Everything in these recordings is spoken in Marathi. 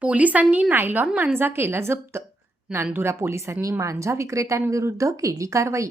पोलिसांनी नायलॉन मांजा केला जप्त. नांदुरा पोलिसांनी मांजा विक्रेत्यांविरुद्ध केली कारवाई.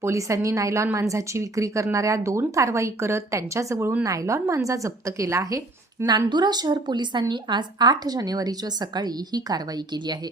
पोलिसांनी नायलॉन मांजाची विक्री करणाऱ्या दोन कारवाई करत त्यांच्याजवळून नायलॉन मांजा जप्त केला आहे. नांदुरा शहर पोलिसांनी आज आठ जानेवारीच्या सकाळी ही कारवाई केली आहे.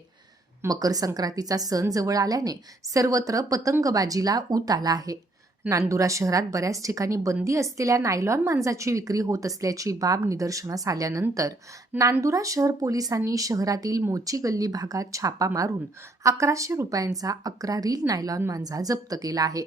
मकर संक्रांतीचा सण जवळ आल्याने सर्वत्र पतंगबाजीला ऊत आला आहे. नांदुरा शहरात बऱ्याच ठिकाणी बंदी असलेल्या नायलॉन मांजाची विक्री होत असल्याची बाब निदर्शनास आल्यानंतर नांदुरा शहर पोलिसांनी शहरातील मोची गल्ली भागात छापा मारून अकराशे रुपयांचा अकरा रील नायलॉन मांजा जप्त केला आहे.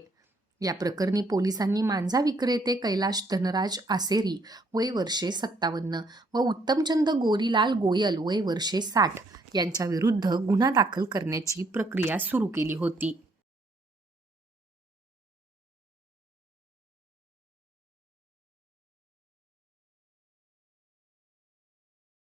या प्रकरणी पोलिसांनी मांजा विक्रेते कैलाश धनराज आसेरी वय वर्षे सत्तावन्न व उत्तमचंद गोरीलाल गोयल वय वर्षे साठ यांच्या विरुद्ध गुन्हा दाखल करण्याची प्रक्रिया सुरू केली होती.